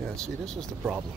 Yeah, see, this is the problem.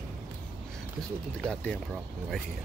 This is the goddamn problem right here.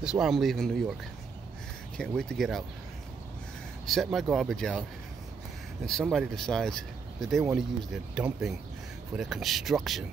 This is why I'm leaving New York. Can't wait to get out. Set my garbage out, and somebody decides that they want to use their dumping for their construction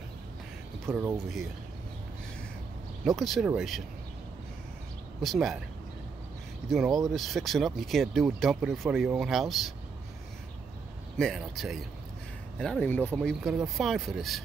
and put it over here. No consideration. What's the matter? You're doing all of this fixing up and you can't do a dump it in front of your own house? Man, I'll tell you. And I don't even know if I'm even going to get fined for this.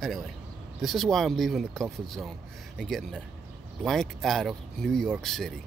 Anyway, this is why I'm leaving the comfort zone and getting the blank out of New York City.